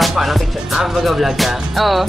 photographer, ano picture? Ah, mag-vlog ka. Oo.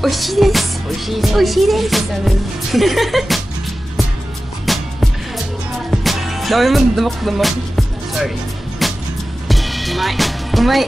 Oishi desu. Oishi Oishi desu. Dami mo dumak-dumak. Sorry. Umay. Umay.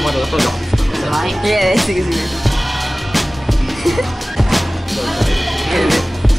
Matutulog. Umay. Yeah, sige, sige.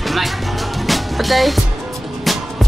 Umay. Patay.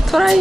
Try.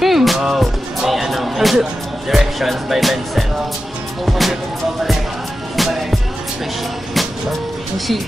Hmm. Wow. May ano, may? Directions by Vincent. Oishi.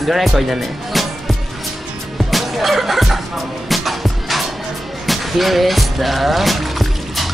Nag-record na na eh. Here is the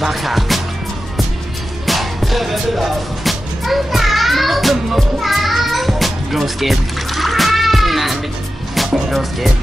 baka. Ghost kid. Ghost kid.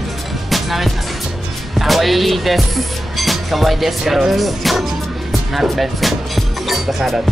Na. kawaii des. Kawaii des karon not bad. Sir takarat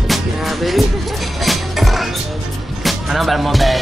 ano ba mo ba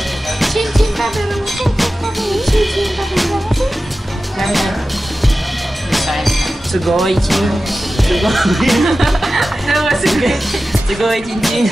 Sugoi chin. Sugoi. Sugoi Sugoi Sugoi chin.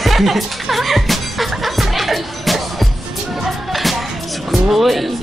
Sugoi.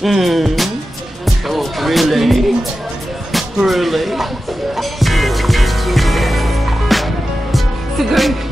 Mmm Oh really? Really?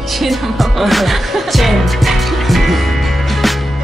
Chin. Chin.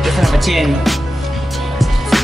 Gusto na ba chin?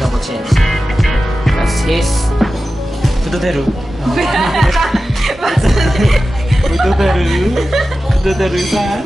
Double chin. That's his. Tututeru. Tututeru. Tututeru-san.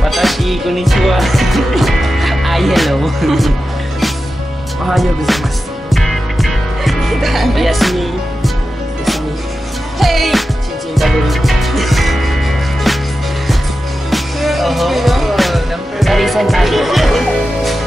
Watashi, konnichiwa. Ay, hello. Oh, ayo guys, mas. Kita. Yes me. Hey. Cincin tadi. Oh, dari sentar.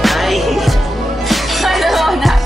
Hai. Halo, nak.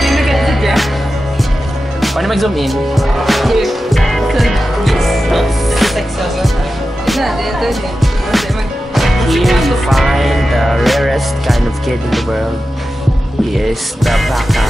Ini kan saja. Mana mak zoom in? Ya, yes. Kita seksa. Nah, dia tu je. Masih Here you find the rarest kind of kid in the world. He is the baka,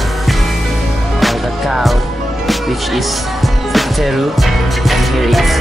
or the cow, which is Futeru, and here is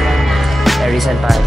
Eri Senpai.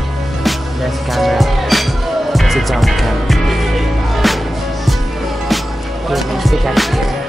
There's the camera. Sits on the camera. Here, let's pick up here.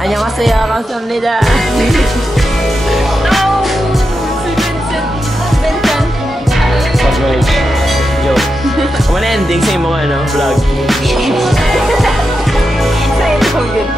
안녕하세요, 감사합니다. Ending sa imong ano, vlog. Sa ito yun.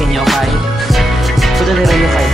Kinyo kay. Puta rin yung kay.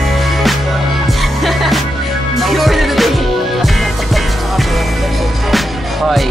Hoy.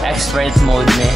Expert mode ne.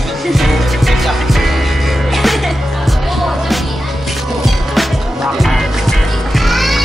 Baka.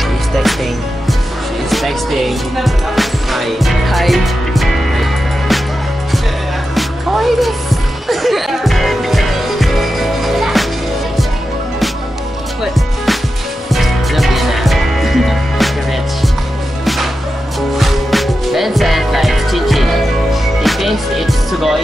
She's texting. She's texting.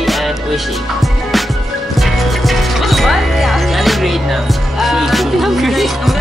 And Uishi. What? Yeah. Anong grade na? Ah, Grade two.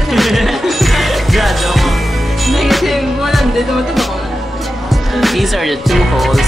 Grado mo. Negative mo lang din. Tumatanda ko na. These are the two holes.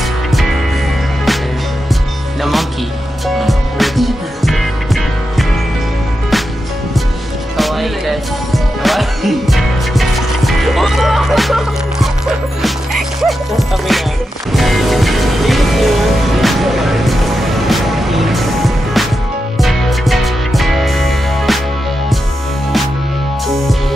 The monkey. Kawaii.